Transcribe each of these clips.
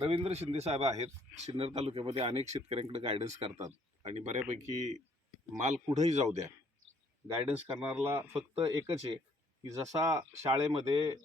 रवींद्र शिंदे साहेब आहेत. सिन्नर तालुक्यामध्ये अनेक शेतकऱ्यांकडे गायडन्स करतात. आणि बऱ्यापैकी माल कुठंही जाऊ द्या. गायडन्स करणाराला फक्त एकच आहे की जसा शाळेमध्ये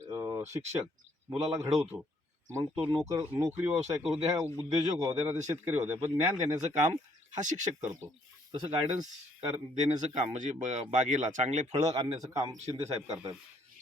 शिक्षक मुलाला घडवतो मग तो नोकर नोकरी व्यवसाय करू द्या उद्योजक होऊ द्या ना ते शेतकरी होऊ द्या. पण ज्ञान देण्याचं काम हा शिक्षक करतो. तसं गायडन्स कर देण्याचं काम म्हणजे ब- बागेला चांगले फळं आणण्याचं काम शिंदे साहेब करतात.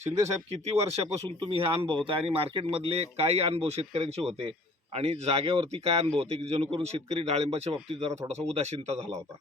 शिंदे साहेब किती वर्षापासून तुम्ही हे अनुभव होता आणि मार्केटमधले काही अनुभव शेतकऱ्यांचे होते? आणि जागेवरती काय अनुभव होते की जेणेकरून शेतकरी डाळिंबाच्या बाबतीत जरा थोडासा उदासीनता झाला होता?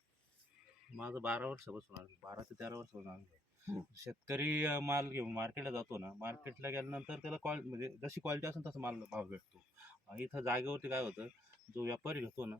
माझं बारा वर्षापासून आहे बारा ते तेरा वर्षापासून. आहे शेतकरी अं, माल घेऊन मार्केटला जातो ना मार्केटला गेल्यानंतर त्याला क्वाल म्हणजे जशी क्वालिटी असेल तसा माल भाव भेटतो. अं, इथं जागेवरती काय होतं जो व्यापारी घेतो ना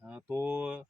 अं, तो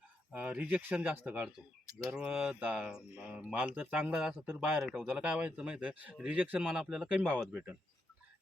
रिजेक्शन जास्त काढतो. जर अं, दा- अं, माल जर चांगला असेल तर बाहेर ठेवतो त्याला काय व्हायचं माहिती आहे रिजेक्शन माल आपल्याला कमी भावात भेटेल.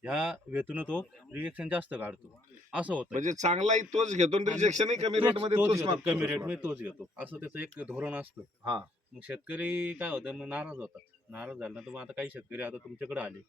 ह्या हेतून तो रिजेक्शन जास्त काढतो. असं होतं म्हणजे चांगलाही तोच घेतो रिजेक्शनही कमी तोच- रेटमध्ये तोच घेतो. कमी रेटमध्ये तोच घेतो. असं त्याचं एक धोरण असतं. हा. मग शेतकरी काय होतं मग नाराज होतात. नाराज झाल्यानंतर मग आता काही शेतकरी आता तुमच्याकडे आले.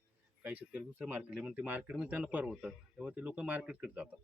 काही शेतकरी दुसऱ्या मार्केटला मग ते मार्केटमध्ये त्यांना परवडतं. तेव्हा ते लोक मार्केटकडे जातात.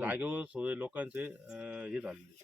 जागेवर सोय लोकांचे अं, हे झालेले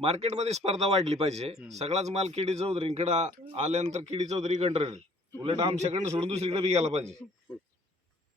मार्केटमध्ये स्पर्धा वाढली पाहिजे. हम्म. सगळाच माल किडी चौधरीकडे आल्यानंतर किडी चौधरी गंडरेल उलट आमच्याकडनं सोडून दुसरीकडे बी गेला पाहिजे.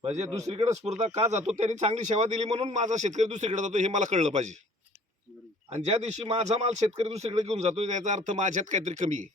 म्हणजे दुसरीकडे स्पर्धा का जातो त्यांनी चांगली सेवा दिली म्हणून माझा शेतकरी दुसरीकडे जातो हे मला कळलं पाहिजे. आणि ज्या दिवशी माझा माल शेतकरी दुसरीकडे घेऊन जातो याचा अर्थ माझ्यात काहीतरी कमी आहे.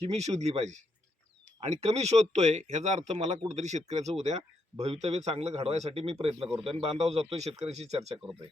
ही मी शोधली पाहिजे. आणि कमी शोधतोय ह्याचा अर्थ मला कुठेतरी शेतकऱ्याचं उद्या भवितव्य चांगलं घडवायसाठी मी प्रयत्न करतोय आणि बांधाव जातोय शेतकऱ्यांशी चर्चा करतोय.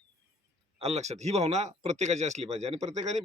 आलं लक्षात? ही भावना प्रत्येकाची असली पाहिजे आणि प्रत्येकाने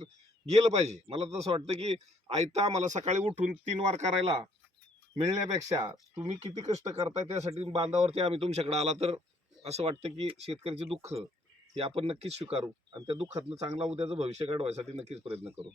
गेलं पाहिजे. मला तसं वाटतं की आयता मला सकाळी उठून तीन वार करायला मिळण्यापेक्षा तुम्ही किती कष्ट करताय त्यासाठी बांधावरती आम्ही तुमच्याकडे आला तर असं वाटतं की शेतकऱ्याचे दुःख हे आपण नक्कीच स्वीकारू आणि त्या दुःखातनं चांगला उद्याचं भविष्य घडवायसाठी नक्कीच प्रयत्न करू.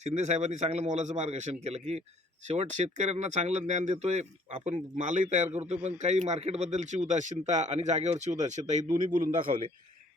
शिंदे साहेबांनी चांगलं मोलाचं मार्गदर्शन केलं की शेवट शेतकऱ्यांना चांगलं ज्ञान देतोय आपण मालही तयार करतोय पण काही मार्केटबद्दलची उदासीनता आणि जागेवरची उदासीनता ही दोन्ही बोलून दाखवले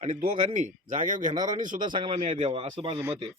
आणि दोघांनी जागेवर घेणाऱ्यांनी सुद्धा चांगला न्याय द्यावा असं माझं मत आहे.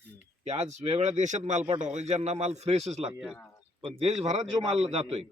की आज वेगवेगळ्या देशात माल पाठवा ज्यांना माल फ्रेशच लागतो पण देशभरात जो माल जातोय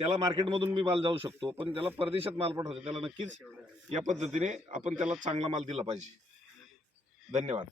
त्याला मार्केटमधून मी माल जाऊ शकतो पण त्याला परदेशात माल पाठवतो त्याला नक्कीच या पद्धतीने आपण त्याला चांगला माल दिला पाहिजे. धन्यवाद.